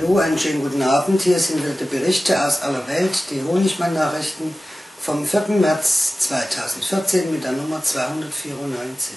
Hallo, einen schönen guten Abend. Hier sind wieder die Berichte aus aller Welt, die Honigmann-Nachrichten vom 4. März 2014 mit der Nummer 294.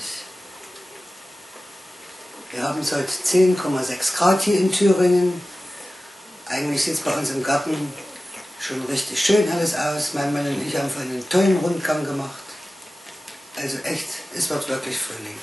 Wir haben es heute 10,6 Grad hier in Thüringen. Eigentlich sieht es bei uns im Garten schon richtig schön alles aus. Mein Mann und ich haben vorhin einen tollen Rundgang gemacht. Also echt, es wird wirklich Frühling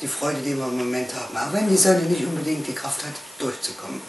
die Freude, die wir im Moment haben. Auch wenn die Sonne nicht unbedingt die Kraft hat, durchzukommen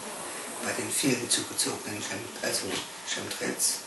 bei den vielen zugezogenen also Chemtrails.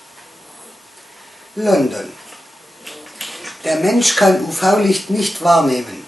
London. Der Mensch kann UV-Licht nicht wahrnehmen.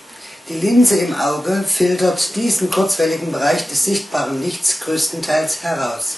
Die Linse im Auge filtert diesen kurzwelligen Bereich des sichtbaren Lichts größtenteils heraus.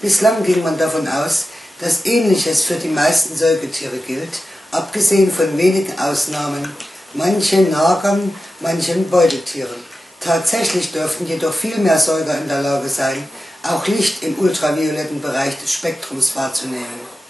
Bislang ging man davon aus, dass Ähnliches für die meisten Säugetiere gilt, abgesehen von wenigen Ausnahmen manchen Nagern, manchen Beutetieren. Tatsächlich dürften jedoch viel mehr Säuger in der Lage sein, auch Licht im ultravioletten Bereich des Spektrums wahrzunehmen.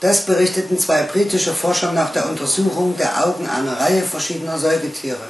Das berichteten zwei britische Forscher nach der Untersuchung der Augen einer Reihe verschiedener Säugetiere.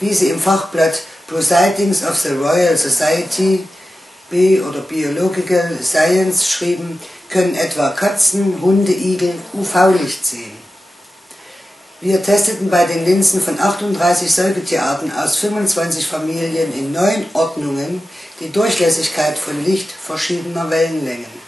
Wie sie im Fachblatt Proceedings of the Royal Society B oder Biological Science schrieben, können etwa Katzen, Hunde, Igel UV-Licht sehen. Wir testeten bei den Linsen von 38 Säugetierarten aus 25 Familien in neun Ordnungen die Durchlässigkeit von Licht verschiedener Wellenlängen.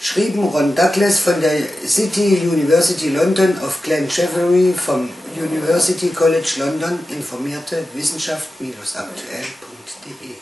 Schrieben Ron Douglas von der City University London of Glen Chevery vom University College London informierte wissenschaft-aktuell.de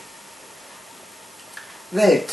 Welt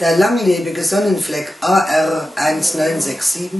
Der langlebige Sonnenfleck AR 1967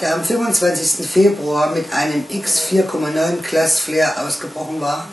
der am 25. Februar mit einem X4,9 Class Flare ausgebrochen war,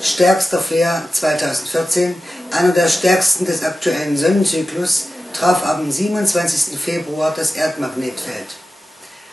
stärkster Flare 2014, einer der stärksten des aktuellen Sonnenzyklus, traf am 27. Februar das Erdmagnetfeld.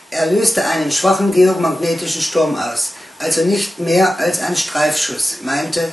Er löste einen schwachen geomagnetischen Sturm aus, also nicht mehr als ein Streifschuss, meinte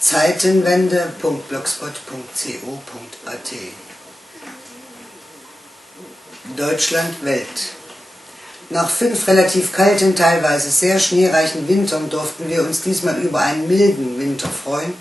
Zeitenwende.blogspot.co.at Deutschland Welt nach fünf relativ kalten, teilweise sehr schneereichen Wintern durften wir uns diesmal über einen milden Winter freuen.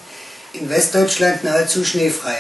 In Westdeutschland nahezu schneefrei.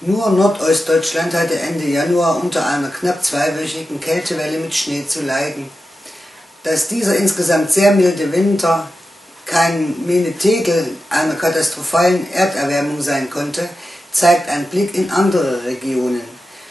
Nur Nordostdeutschland hatte Ende Januar unter einer knapp zweiwöchigen Kältewelle mit Schnee zu leiden. Dass dieser insgesamt sehr milde Winter kein Menetegel einer katastrophalen Erderwärmung sein konnte, zeigt ein Blick in andere Regionen.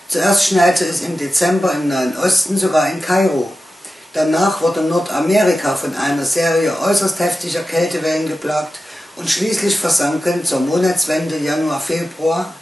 Zuerst schneite es im Dezember im Nahen Osten, sogar in Kairo. Danach wurde Nordamerika von einer Serie äußerst heftiger Kältewellen geplagt und schließlich versanken zur Monatswende Januar-Februar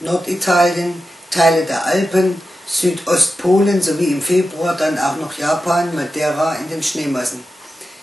Norditalien, Teile der Alpen, Südostpolen sowie im Februar dann auch noch Japan, Madeira in den Schneemassen.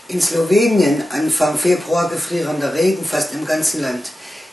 In Slowenien Anfang Februar gefrierender Regen fast im ganzen Land.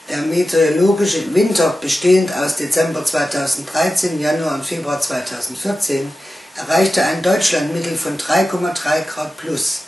Der meteorologische Winter, bestehend aus Dezember 2013, Januar und Februar 2014, erreichte ein Deutschlandmittel von 3,3 Grad plus.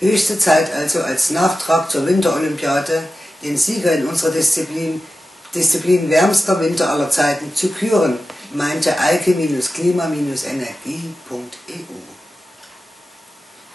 Höchste Zeit also als Nachtrag zur Winterolympiade, den Sieger in unserer Disziplin, Disziplin wärmster Winter aller Zeiten zu küren, meinte eike-klima-energie.eu.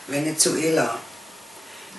Venezuela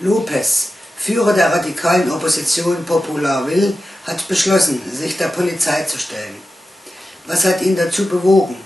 Lopez, Führer der radikalen Opposition Popular Will, hat beschlossen, sich der Polizei zu stellen. Was hat ihn dazu bewogen?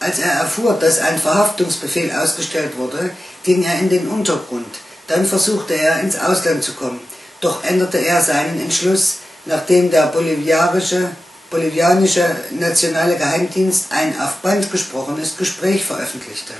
Als er erfuhr, dass ein Verhaftungsbefehl ausgestellt wurde, ging er in den Untergrund. Dann versuchte er, ins Ausland zu kommen. Doch änderte er seinen Entschluss, nachdem der bolivianische, bolivianische nationale Geheimdienst ein auf Band gesprochenes Gespräch veröffentlichte.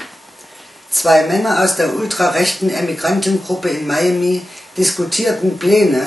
Zwei Männer aus der ultrarechten Emigrantengruppe in Miami diskutierten Pläne,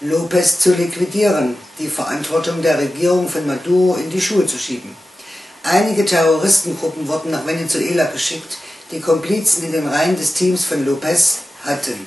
Lopez zu liquidieren, die Verantwortung der Regierung von Maduro in die Schuhe zu schieben. Einige Terroristengruppen wurden nach Venezuela geschickt, die Komplizen in den Reihen des Teams von Lopez hatten.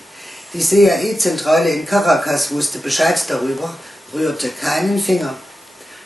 Die CIA-Zentrale in Caracas wusste Bescheid darüber, rührte keinen Finger,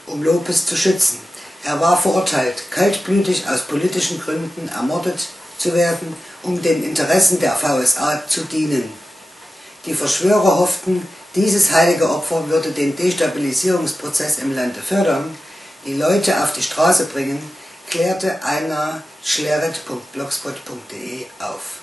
um Lopez zu schützen. Er war verurteilt, kaltblütig aus politischen Gründen ermordet zu werden, um den Interessen der VSA zu dienen. Die Verschwörer hofften, dieses heilige Opfer würde den Destabilisierungsprozess im Lande fördern, die Leute auf die Straße bringen, klärte einer schleret.blogspot.de auf.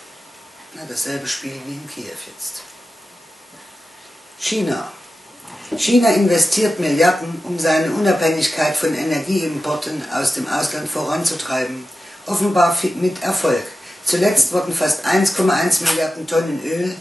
Na, dasselbe Spiel wie in Kiew jetzt. China. China investiert Milliarden, um seine Unabhängigkeit von Energieimporten aus dem Ausland voranzutreiben. Offenbar mit Erfolg. Zuletzt wurden fast 1,1 Milliarden Tonnen Öl,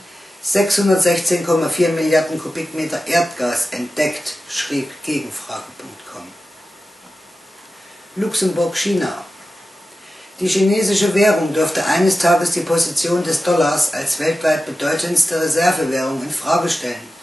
616,4 Milliarden Kubikmeter Erdgas entdeckt, schrieb Gegenfrage.com. Luxemburg-China. Die chinesische Währung dürfte eines Tages die Position des Dollars als weltweit bedeutendste Reservewährung in Frage stellen.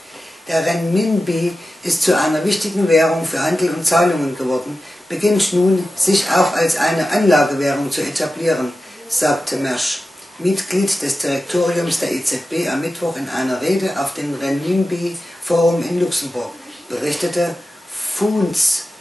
Der Renminbi ist zu einer wichtigen Währung für Handel und Zahlungen geworden, beginnt nun, sich auch als eine Anlagewährung zu etablieren, sagte Mersch, Mitglied des Direktoriums der EZB am Mittwoch in einer Rede auf dem Renminbi-Forum in Luxemburg, berichtete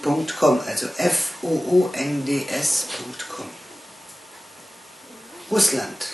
Foons.com, also F-O-O-N-D-S.com. Russland.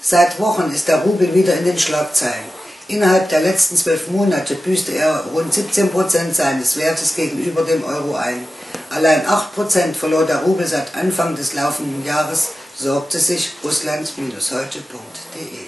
Seit Wochen ist der Rubel wieder in den Schlagzeilen. Innerhalb der letzten zwölf Monate büßte er rund 17 Prozent seines Wertes gegenüber dem Euro ein. Allein 8 Prozent verlor der Rubel seit Anfang des laufenden Jahres, sorgte sich russland-heute.de.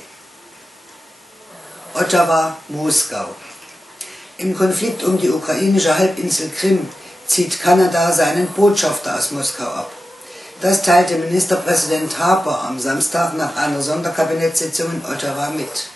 Ottawa, Moskau. Im Konflikt um die ukrainische Halbinsel Krim zieht Kanada seinen Botschafter aus Moskau ab. Das teilte Ministerpräsident Harper am Samstag nach einer Sonderkabinettssitzung in Ottawa mit.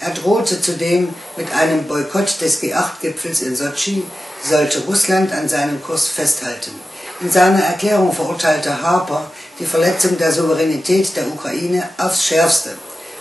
Er drohte zudem mit einem Boykott des G8-Gipfels in Sotschi, sollte Russland an seinem Kurs festhalten. In seiner Erklärung verurteilte Harper die Verletzung der Souveränität der Ukraine aufs Schärfste,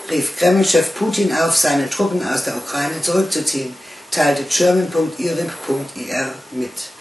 rief Kreml-Chef Putin auf, seine Truppen aus der Ukraine zurückzuziehen, teilte German.irib.ir mit.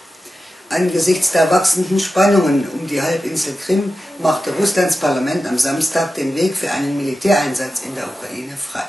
Angesichts der wachsenden Spannungen um die Halbinsel Krim machte Russlands Parlament am Samstag den Weg für einen Militäreinsatz in der Ukraine frei.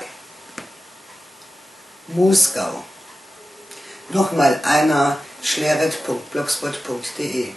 Moskau. Nochmal einer schleret.blogspot.de.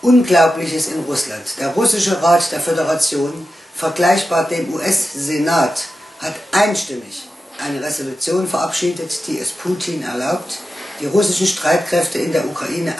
Unglaubliches in Russland. Der russische Rat der Föderation, vergleichbar dem US-Senat, hat einstimmig eine Resolution verabschiedet, die es Putin erlaubt, die russischen Streitkräfte in der Ukraine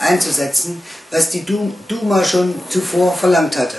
einzusetzen, was die Duma schon zuvor verlangt hatte.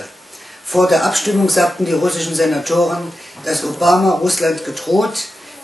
Vor der Abstimmung sagten die russischen Senatoren, dass Obama Russland gedroht,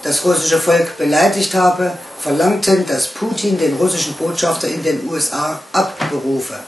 das russische Volk beleidigt habe, verlangten, dass Putin den russischen Botschafter in den USA abberufe.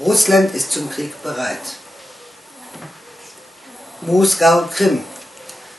Russland ist zum Krieg bereit. Moskau, Krim.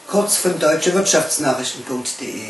Kurz von deutschewirtschaftsnachrichten.de.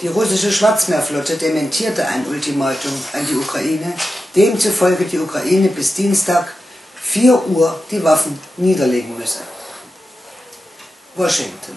Die russische Schwarzmeerflotte dementierte ein Ultimatum an die Ukraine, demzufolge die Ukraine bis Dienstag 4 Uhr die Waffen niederlegen müsse. Washington.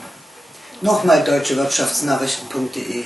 Nochmal deutschewirtschaftsnachrichten.de.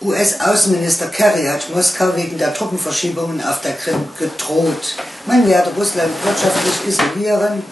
US-Außenminister Kerry hat Moskau wegen der Truppenverschiebungen auf der Krim gedroht. Man werde Russland wirtschaftlich isolieren.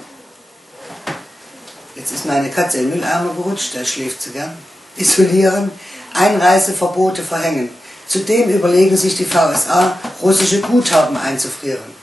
Jetzt ist meine Katze im Mülleimer gerutscht, der schläft zu gern. Isolieren, Einreiseverbote verhängen. Zudem überlegen sich die VSA, russische Guthaben einzufrieren.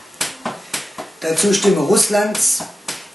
Dazu Stimme Russlands,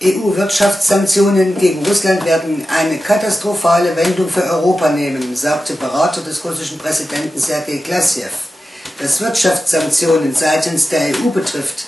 EU-Wirtschaftssanktionen gegen Russland werden eine katastrophale Wendung für Europa nehmen, sagte Berater des russischen Präsidenten Sergei Glasjew. Was Wirtschaftssanktionen seitens der EU betrifft,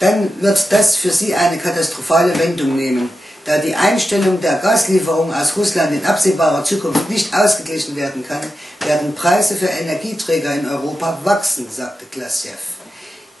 dann wird das für sie eine katastrophale Wendung nehmen. Da die Einstellung der Gaslieferung aus Russland in absehbarer Zukunft nicht ausgeglichen werden kann, werden Preise für Energieträger in Europa wachsen, sagte Glasjew.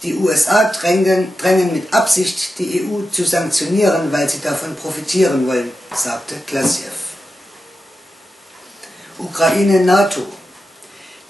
Die USA drängen, drängen mit Absicht, die EU zu sanktionieren, weil sie davon profitieren wollen, sagte Glasjew. Ukraine-NATO.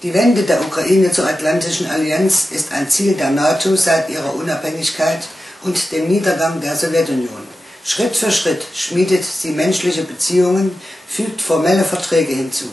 Die Wende der Ukraine zur Atlantischen Allianz ist ein Ziel der NATO seit ihrer Unabhängigkeit und dem Niedergang der Sowjetunion. Schritt für Schritt schmiedet sie menschliche Beziehungen, fügt formelle Verträge hinzu.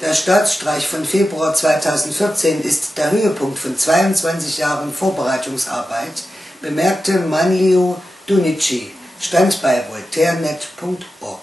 Der Staatsstreich von Februar 2014 ist der Höhepunkt von 22 Jahren Vorbereitungsarbeit, bemerkte Manlio Dunici, stand bei voltairenet.org.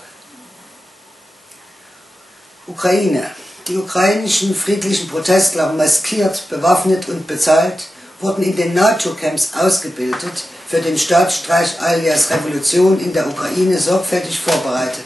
Ukraine. Die ukrainischen friedlichen Protestler, maskiert, bewaffnet und bezahlt, wurden in den NATO-Camps ausgebildet, für den Staatsstreich alias Revolution in der Ukraine sorgfältig vorbereitet.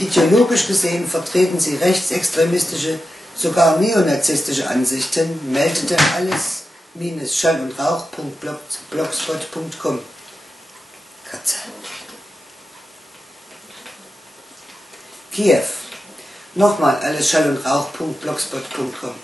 Ideologisch gesehen vertreten sie rechtsextremistische, sogar neonazistische Ansichten, meldete alles minus schall und rauch.blogspot.com. Katze. Kiew. Nochmal alles schall und rauch.blogspot.com.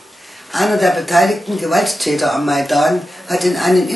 Einer der beteiligten Gewalttäter am Maidan hat in einem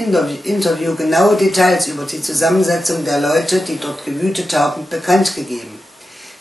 Interview genaue Details über die Zusammensetzung der Leute, die dort gewütet haben, bekannt gegeben.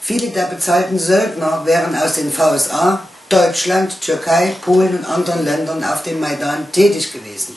Viele der bezahlten Söldner wären aus den VSA, Deutschland, Türkei, Polen und anderen Ländern auf dem Maidan tätig gewesen.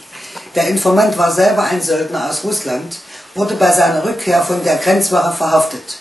Der Informant war selber ein Söldner aus Russland, wurde bei seiner Rückkehr von der Grenzwache verhaftet.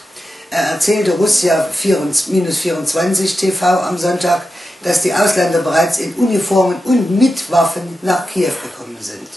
Er erzählte Russia 24 TV am Sonntag, dass die Ausländer bereits in Uniformen und mit Waffen nach Kiew gekommen sind.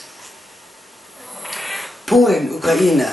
Polen, Ukraine.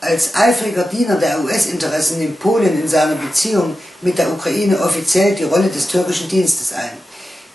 Als eifriger Diener der US-Interessen nimmt Polen in seiner Beziehung mit der Ukraine offiziell die Rolle des türkischen Dienstes ein.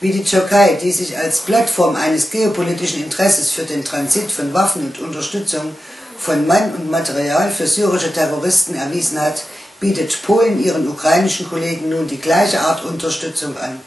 Wie die Türkei, die sich als Plattform eines geopolitischen Interesses für den Transit von Waffen und Unterstützung von Mann und Material für syrische Terroristen erwiesen hat, bietet Polen ihren ukrainischen Kollegen nun die gleiche Art Unterstützung an.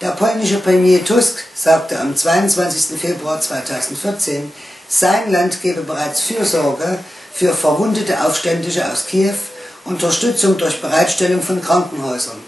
Der polnische Premier Tusk sagte am 22. Februar 2014, sein Land gebe bereits Fürsorge für verwundete Aufständische aus Kiew, Unterstützung durch Bereitstellung von Krankenhäusern.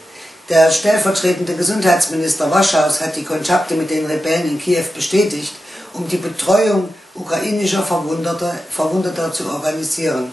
Der stellvertretende Gesundheitsminister Warschaus hat die Kontakte mit den Rebellen in Kiew bestätigt, um die Betreuung ukrainischer Verwundeter, Verwundeter zu organisieren.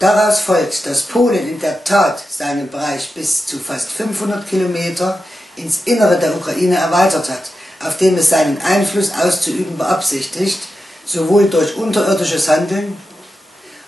Daraus folgt, dass Polen in der Tat seinen Bereich bis zu fast 500 Kilometer ins Innere der Ukraine erweitert hat, auf dem es seinen Einfluss auszuüben beabsichtigt, sowohl durch unterirdisches Handeln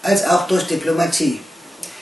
als auch durch Diplomatie.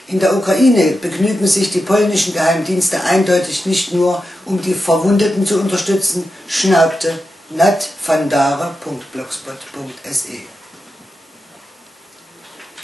In der Ukraine begnügen sich die polnischen Geheimdienste eindeutig nicht nur, um die Verwundeten zu unterstützen, schnaubte natfandare.blogspot.se.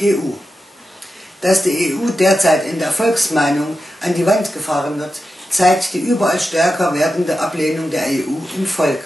EU Dass die EU derzeit in der Volksmeinung an die Wand gefahren wird, zeigt die überall stärker werdende Ablehnung der EU im Volk.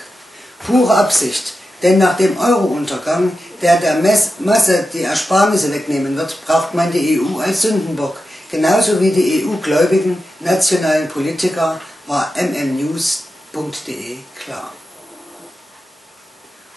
Pure Absicht, denn nach dem Euro-Untergang, der der Masse die Ersparnisse wegnehmen wird, braucht man die EU als Sündenbock. Genauso wie die EU-gläubigen nationalen Politiker war mmnews.de klar.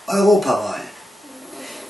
Europawahl.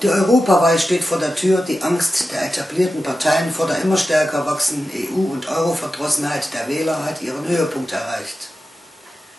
Die Europawahl steht vor der Tür, die Angst der etablierten Parteien vor der immer stärker wachsenden EU- und Euro-Verdrossenheit der Wähler hat ihren Höhepunkt erreicht.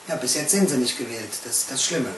Ja, bis jetzt sind sie nicht gewählt, das ist das Schlimme.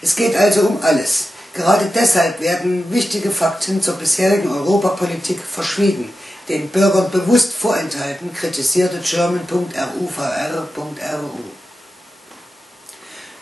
Es geht also um alles. Gerade deshalb werden wichtige Fakten zur bisherigen Europapolitik verschwiegen, den Bürgern bewusst vorenthalten, kritisierte german.ruvr.ru.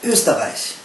Österreich.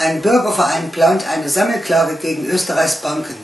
Ein Bürgerverein plant eine Sammelklage gegen Österreichs Banken.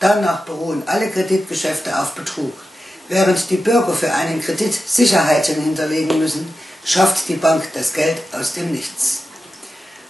Danach beruhen alle Kreditgeschäfte auf Betrug. Während die Bürger für einen Kredit Sicherheiten hinterlegen müssen, schafft die Bank das Geld aus dem Nichts.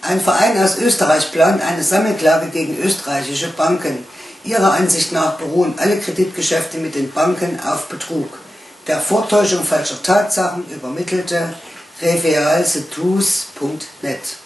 Ein Verein aus Österreich plant eine Sammelklage gegen österreichische Banken. Ihrer Ansicht nach beruhen alle Kreditgeschäfte mit den Banken auf Betrug. Der Vortäuschung falscher Tatsachen übermittelte revealsetruth.net.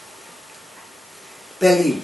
Berlin.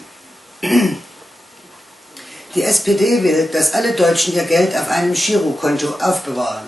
Die SPD will, dass alle Deutschen ihr Geld auf einem Girokonto aufbewahren.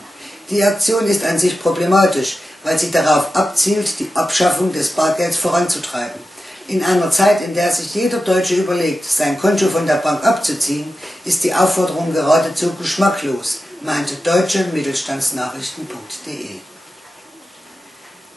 Die Aktion ist an sich problematisch, weil sie darauf abzielt, die Abschaffung des Bargelds voranzutreiben. In einer Zeit, in der sich jeder Deutsche überlegt, sein Konto von der Bank abzuziehen, ist die Aufforderung geradezu geschmacklos, meinte deutsche Mittelstandsnachrichten.de.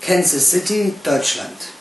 Kansas City, Deutschland.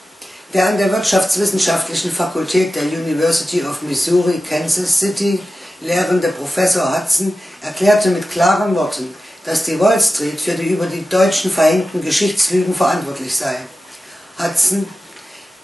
Der an der Wirtschaftswissenschaftlichen Fakultät der University of Missouri, Kansas City lehrende Professor Hudson erklärte mit klaren Worten, dass die Wall Street für die über die Deutschen verhängten Geschichtslügen verantwortlich sei. Hudson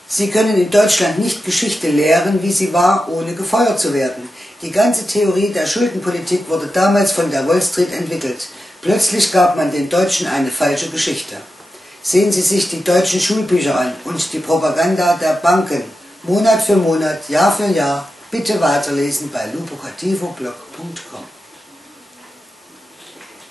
Sie können in Deutschland nicht Geschichte lehren, wie sie war, ohne gefeuert zu werden. Die ganze Theorie der Schuldenpolitik wurde damals von der Wall Street entwickelt. Plötzlich gab man den Deutschen eine falsche Geschichte. Sehen Sie sich die deutschen Schulbücher an und die Propaganda der Banken. Monat für Monat, Jahr für Jahr. Bitte weiterlesen bei lupocativoblog.com.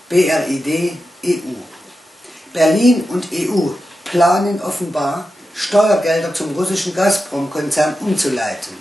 BRID EU Berlin und EU planen offenbar, Steuergelder zum russischen Gazprom-Konzern umzuleiten.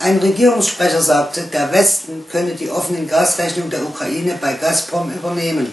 Ein Regierungssprecher sagte, der Westen könne die offenen Gasrechnungen der Ukraine bei Gazprom übernehmen.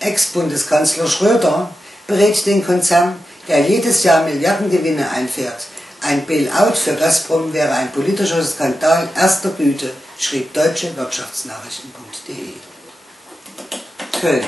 Ex-Bundeskanzler Schröder berät den Konzern, der jedes Jahr Milliardengewinne einfährt. Ein Bailout für Gazprom wäre ein politischer Skandal erster Güte, schrieb deutsche Wirtschaftsnachrichten.de. Köln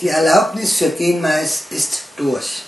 die Erlaubnis für Genmais ist durch.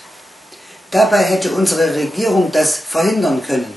Dabei hätte unsere Regierung das verhindern können.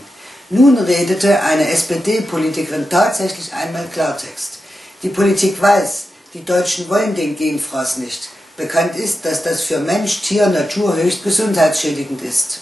Nun redete eine SPD-Politikerin tatsächlich einmal Klartext. Die Politik weiß, die Deutschen wollen den Genfraß nicht. Bekannt ist, dass das für Mensch, Tier, Natur höchst gesundheitsschädigend ist.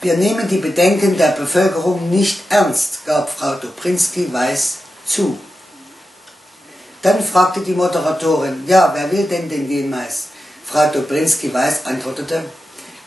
Wir nehmen die Bedenken der Bevölkerung nicht ernst, gab Frau Dobrinski-Weiß zu. Dann fragte die Moderatorin, ja, wer will denn den Genmais? Frau Dobrinski-Weiß antwortete,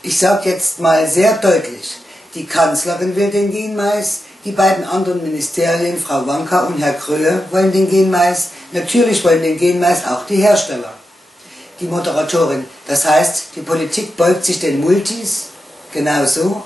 ich sage jetzt mal sehr deutlich, die Kanzlerin will den Genmais, die beiden anderen Ministerien, Frau Wanka und Herr Kröhe, wollen den Genmais, natürlich wollen den Genmais auch die Hersteller. Die Moderatorin, das heißt, die Politik beugt sich den Multis, genau so,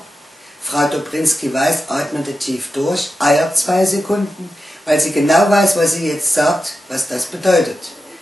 Frau Dobrinski-Weiß atmete tief durch, eiert zwei Sekunden, weil sie genau weiß, was sie jetzt sagt, was das bedeutet.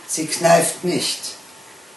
Sie kneift nicht.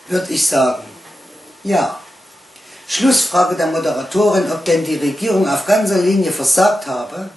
Würde ich sagen, ja. Schlussfrage der Moderatorin, ob denn die Regierung auf ganzer Linie versagt habe.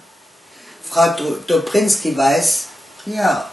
Frau Dobrinski weiß, ja.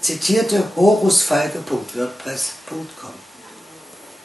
Zitierte horusfalke.wordpress.com.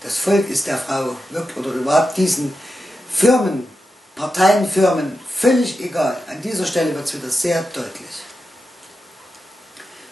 Das Volk ist der Frau wirklich oder überhaupt diesen Firmen Parteien, Firmen, völlig egal. An dieser Stelle wird es wieder sehr deutlich.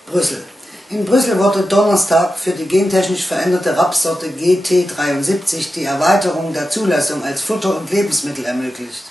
Brüssel. In Brüssel wurde Donnerstag für die gentechnisch veränderte Rapsorte GT73 die Erweiterung der Zulassung als Futter- und Lebensmittel ermöglicht.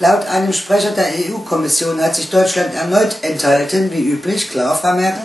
Laut einem Sprecher der EU-Kommission hat sich Deutschland erneut enthalten, wie üblich, klar, Frau Merkel,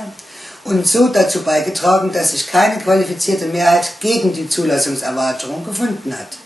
und so dazu beigetragen, dass sich keine qualifizierte Mehrheit gegen die Zulassungserweiterung gefunden hat.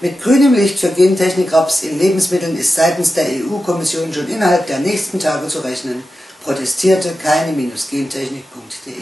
Mit grünem Licht für Gentechnik-Raps in Lebensmitteln ist seitens der EU-Kommission schon innerhalb der nächsten Tage zu rechnen, protestierte keine-gentechnik.de.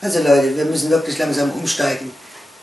Also Leute, wir müssen wirklich langsam umsteigen.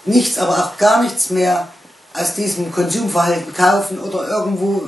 Nichts, aber auch gar nichts mehr aus diesem Konsumverhalten kaufen oder irgendwo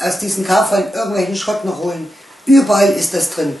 aus diesen Kaufhallen irgendwelchen Schrott noch holen. Überall ist das drin.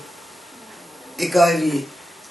Egal wie.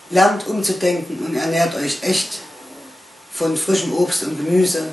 Lernt umzudenken und ernährt euch echt von frischem Obst und Gemüse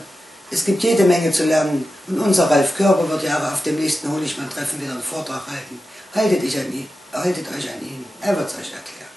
es gibt jede Menge zu lernen. Und unser Ralf Körber wird ja auf dem nächsten Honigmann-Treffen wieder einen Vortrag halten. Haltet, ich an ihn, haltet euch an ihn, er wird es euch erklären.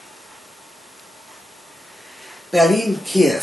Berlin-Kiew.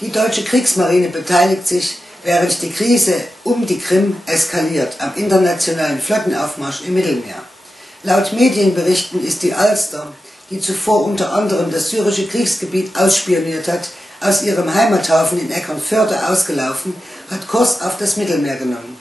Die deutsche Kriegsmarine beteiligt sich, während die Krise um die Krim eskaliert, am internationalen Flottenaufmarsch im Mittelmeer. Laut Medienberichten ist die Alster, die zuvor unter anderem das syrische Kriegsgebiet ausspioniert hat, aus ihrem Heimathafen in Eckernförde ausgelaufen, hat Kurs auf das Mittelmeer genommen.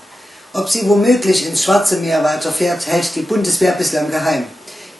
Ob sie womöglich ins Schwarze Meer weiterfährt, hält die Bundeswehr bislang geheim.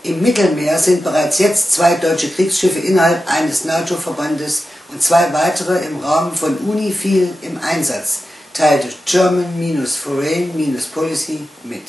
Im Mittelmeer sind bereits jetzt zwei deutsche Kriegsschiffe innerhalb eines NATO-Verbandes und zwei weitere im Rahmen von UNIFIL im Einsatz, teilte German-Foreign-Policy mit.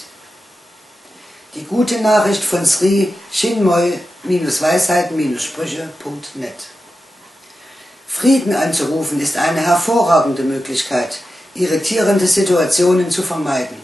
Die gute Nachricht von Sri Chinmoy-Weisheiten-Sprüche.net Frieden anzurufen ist eine hervorragende Möglichkeit, irritierende Situationen zu vermeiden.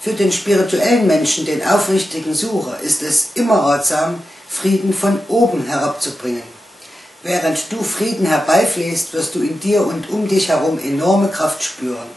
Für den spirituellen Menschen, den aufrichtigen Sucher, ist es immer ratsam, Frieden von oben herabzubringen. Während du Frieden herbeiflehst, wirst du in dir und um dich herum enorme Kraft spüren.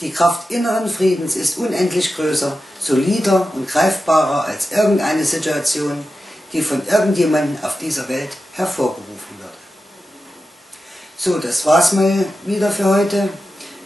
Die Kraft inneren Friedens ist unendlich größer, solider und greifbarer als irgendeine Situation, die von irgendjemandem auf dieser Welt hervorgerufen wird. So, das war's mal wieder für heute.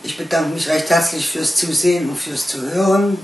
Ich bedanke mich recht herzlich fürs Zusehen und fürs Zuhören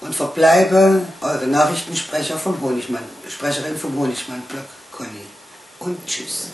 und verbleibe eure Nachrichtensprecher vom Honigmann, Sprecherin vom Honigmann-Blog Conny. Und tschüss.